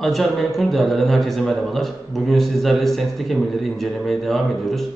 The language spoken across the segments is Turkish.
Acar menkul değerlerden herkese merhabalar. Bugün sizlerle sentetik emirleri incelemeye devam ediyoruz.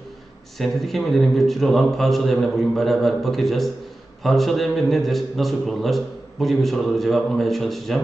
Sentetik emirlerin bir türü olan parçalı emre bugün beraber bakacağız. Parçalı emir nedir, nasıl kurulur? Bu gibi soruları cevaplamaya çalışacağım.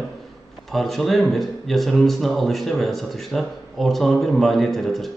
Parçalı emir yatırımcısına alışta veya satışta ortalama bir maliyet yaratır.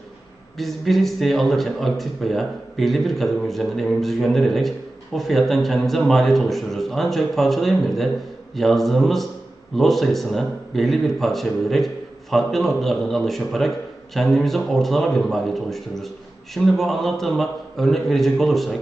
Biz bir isteği alırken aktif veya belli bir kademe üzerinden emrimizi göndererek o fiyattan kendimize maliyet oluştururuz. Ancak parçalı emirde yazdığımız lot sayısını belli bir parçaya bölerek farklı noktalardan alış yaparak kendimize ortalama bir maliyet oluştururuz. Şimdi bu anlattığıma örnek verecek olursak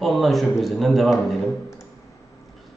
online shop üzerinden devam edelim.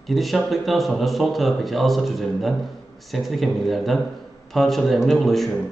Giriş yaptıktan sonra sol taraftaki al sat üzerinden sentetik emirlerden parçalı emre ulaşıyorum.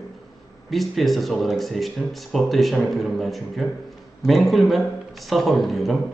BIST piyasası olarak seçtim. Spot'ta işlem yapıyorum ben çünkü. Menkulme Safol diyorum.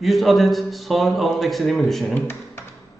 100 adet soğan almak istediğimi düşünün.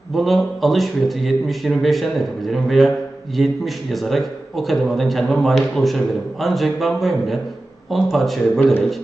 Bunu alış fiyatı 70-25'ten de yapabilirim veya 70 yazarak o kademeden kendime maliyet oluşturabilirim. Ancak ben bu emri 10 parçaya bölerek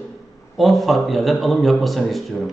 10 farklı yerden alım yapmasını istiyorum.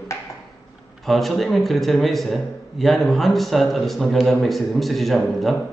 Parçalı emir kriterime ise yani hangi saat arasında göndermek istediğimi seçeceğim burada.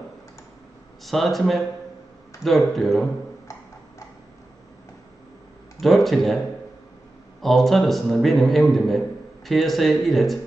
Saatime 4 diyorum. 4 ile 6 arasında benim emrimi piyasaya ilet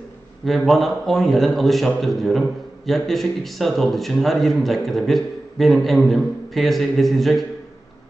ve bana 10 yerden alış yaptır diyorum. Yaklaşık 2 saat olduğu için her 20 dakikada bir benim emrim piyasaya iletilecek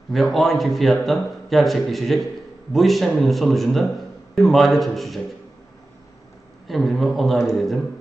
ve o anki fiyattan gerçekleşecek. Bu işlemlerin sonucunda bir maliyet oluşacak. Emrimi onayladım.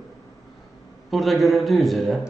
Burada görüldüğü üzere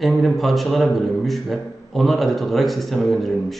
emrim parçalara bölünmüş ve onar adet olarak sisteme gönderilmiş.